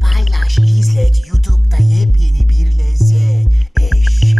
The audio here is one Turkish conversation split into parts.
Paylaş, izlet. YouTube'da yepyeni bir lezzet. Eşek.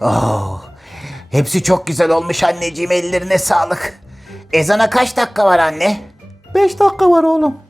Oh, hepsi çok güzel olmuş anneciğim. Ellerine sağlık. Ezana kaç dakika var anne? Beş dakika var oğlum.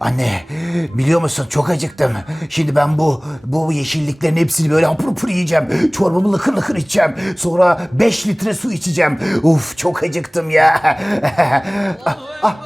Anne biliyor musun çok acıktım. Şimdi ben bu bu yeşilliklerin hepsini böyle hapur hapur yiyeceğim. Çorbamı lıkır lıkır içeceğim. Sonra 5 litre su içeceğim. Uf çok acıktım ya. ah, ah,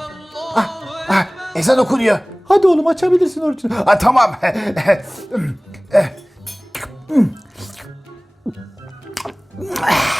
ah, ah, ezan okunuyor. Hadi oğlum açabilirsin orucunu. Ha, tamam.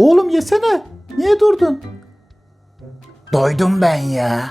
Oğlum yesene. Niye durdun? Doydum ben ya.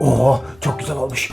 Oo, çok güzel olmuş.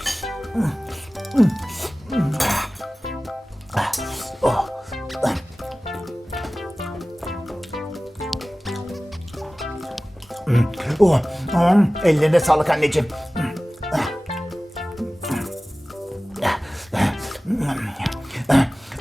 Oh, hmm, ellerine sağlık anneciğim.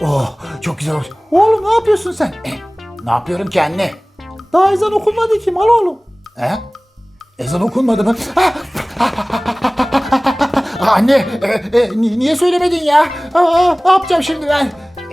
Oh, çok güzel olmuş. Oğlum ne yapıyorsun sen? Ne yapıyorum ki anne? Daha ezan okunmadı ki mal oğlum. He? Ezan okunmadı mı? Ah! Anne, e, e, ni- niye söylemedin ya? Aa, ne yapacağım şimdi ben?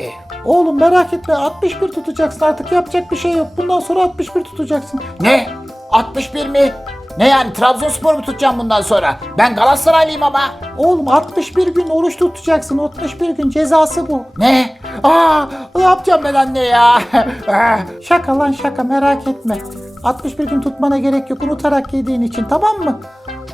E, Oğlum merak etme 61 tutacaksın artık yapacak bir şey yok. Bundan sonra 61 tutacaksın. ne? 61 mi? Ne yani Trabzonspor mu tutacağım bundan sonra? Ben Galatasaraylıyım ama. Oğlum 61 gün oruç tutacaksın. 61 gün cezası bu. Ne? Aa, ne yapacağım ben anne ya? Şaka lan şaka merak etme. 61 gün tutmana gerek yok unutarak yediğin için tamam mı?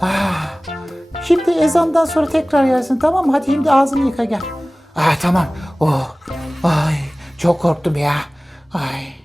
Ah, Şimdi ezandan sonra tekrar yersin tamam mı? Hadi şimdi ağzını yıka gel. ah, tamam. Oh, ay, çok korktum ya. Ay.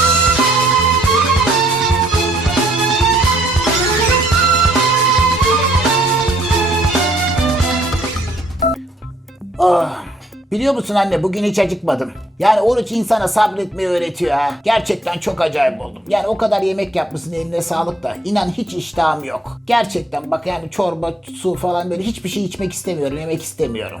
Biliyor musun anne bugün hiç acıkmadım. Yani oruç insana sabretmeyi öğretiyor ha. Gerçekten çok acayip oldum. Yani o kadar yemek yapmışsın eline sağlık da. İnan hiç iştahım yok. Gerçekten bak yani çorba, su falan böyle hiçbir şey içmek istemiyorum, yemek istemiyorum.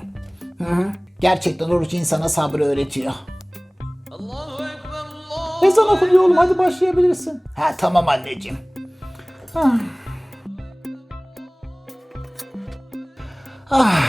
Hı hı. Gerçekten oruç insana sabrı öğretiyor. Ezan okunuyor oğlum hadi başlayabilirsin. Ha tamam anneciğim. Ah,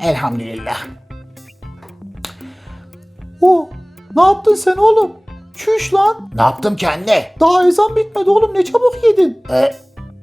elhamdülillah. O ne yaptın sen oğlum? Çüş lan. Ne yaptım ki anne? Daha ezan bitmedi oğlum ne çabuk yedin. Ee,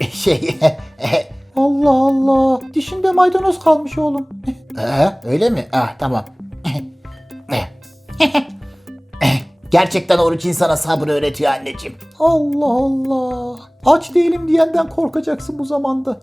şey, Allah Allah. Dişinde maydanoz kalmış oğlum. Ee, öyle mi? Ah tamam. Gerçekten oruç insana sabrı öğretiyor anneciğim. Allah Allah. Aç değilim diyenden korkacaksın bu zamanda.